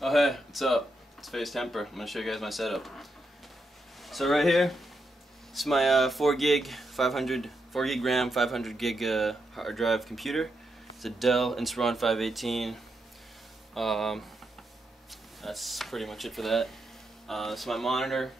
Oh hey, what's up? It's FaZe Temper. I'm gonna show you guys my setup. So right here, it's my uh, 4 gig, 500, 4 gig RAM, 500 gig uh, hard drive computer. It's a Dell Inspiron 518. Um, that's pretty much it for that. Uh, is my monitor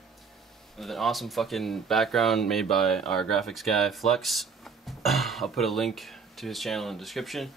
with an awesome fucking background made by our graphics guy Flex. I'll put a link to his channel in the description.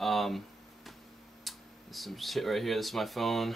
Um, some shit right here. This is my phone.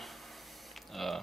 Uh,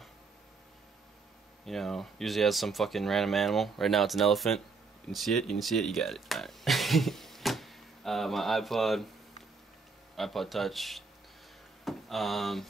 you know, usually has some fucking random animal. Right now it's an elephant. You can see it. You can see it. You got it. Uh, my iPod, iPod Touch. Um,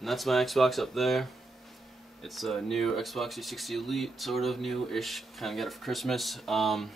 and that's my Xbox up there. It's a new Xbox 360 Elite, sort of new-ish. Kind of got it for Christmas. Um,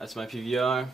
that's my PVR.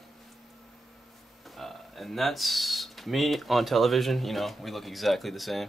Uh, and that's me on television. You know, we look exactly the same.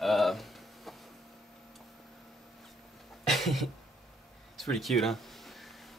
Uh, it's pretty cute, huh?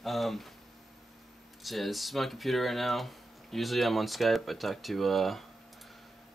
Um, so yeah, this is my computer right now. Usually I'm on Skype. I talk to, uh,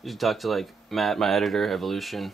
usually talk to like Matt, my editor, Evolution,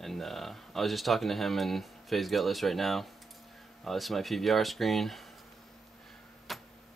and uh, I was just talking to him in FaZe Gutless right now. Uh, this is my PVR screen.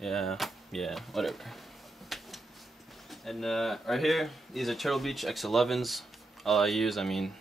Yeah, yeah, whatever. And uh, right here, these are Turtle Beach X11s. All I use, I mean,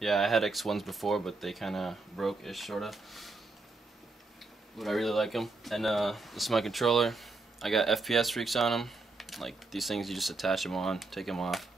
yeah, I had X1s before, but they kind of broke-ish, sort of. But I really like them. And uh, this is my controller. I got FPS Freeks on them. Like, these things, you just attach them on, take them off.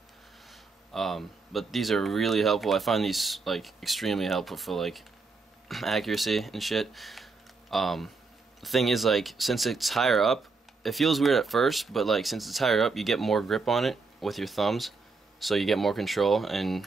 Um, but these are really helpful. I find these, like, extremely helpful for, like, accuracy and shit. Um, the thing is, like, since it's higher up, it feels weird at first, but like since it's higher up, you get more grip on it with your thumbs, so you get more control and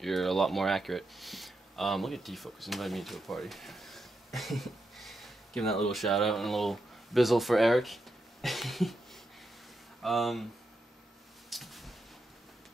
you're a lot more accurate. Um, look at Defocus invite me to a party. Give him that little shout out and a little bizzle for Eric. um,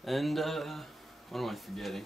and uh, what am I forgetting?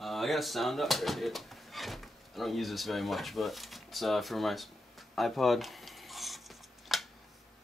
Uh, I got a sound up right here. I don't use this very much, but it's uh, for my iPod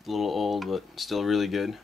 a little old, but still really good.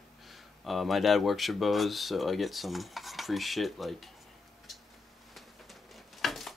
Uh, my dad works for Bose, so I get some free shit like,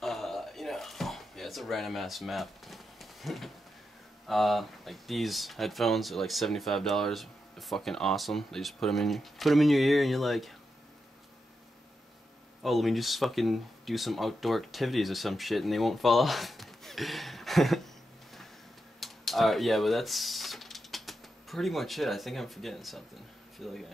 uh, you know, yeah, it's a random ass map. uh, like these headphones are like seventy-five dollars. They're fucking awesome. They just put them in put them in your ear, and you're like, oh, let me just fucking do some outdoor activities or some shit, and they won't fall off. Alright, yeah, but that's pretty much it. I think I'm forgetting something. I feel like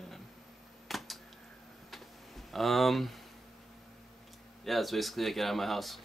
I am. Um, yeah, that's basically it. Get out of my house.